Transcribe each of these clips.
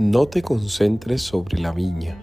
No te concentres sobre la viña.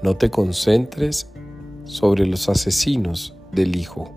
No te concentres sobre los asesinos del Hijo.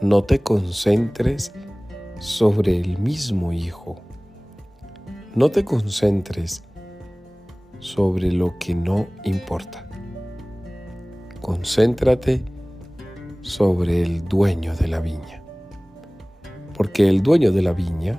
No te concentres sobre el mismo Hijo. No te concentres sobre lo que no importa. Concéntrate sobre el dueño de la viña. Porque el dueño de la viña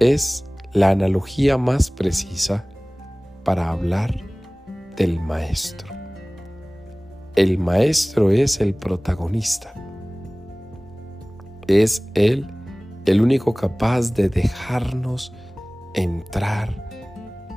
es la analogía más precisa para hablar del maestro. El maestro es el protagonista. Es él el único capaz de dejarnos entrar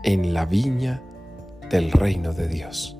en la viña del reino de Dios.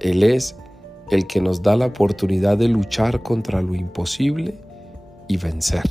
Él es el que nos da la oportunidad de luchar contra lo imposible y vencer.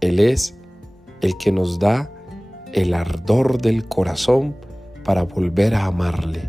Él es el que nos da el ardor del corazón para volver a amarle.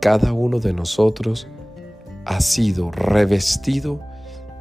Cada uno de nosotros ha sido revestido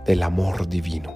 del amor divino.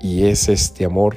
Y es este amor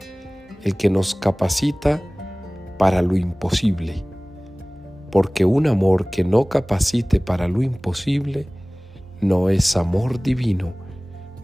el que nos capacita para lo imposible. Porque un amor que no capacite para lo imposible no es amor divino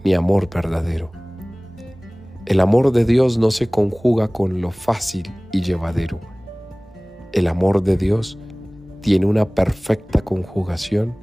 ni amor verdadero. El amor de Dios no se conjuga con lo fácil y llevadero. El amor de Dios tiene una perfecta conjugación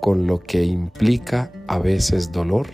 con lo que implica a veces dolor,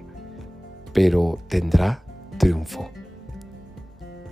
pero tendrá triunfo.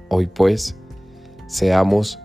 Hoy pues, seamos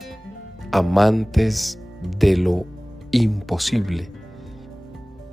amantes de lo imposible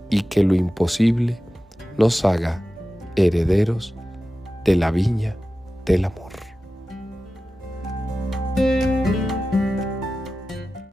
y que lo imposible nos haga herederos de la viña del amor.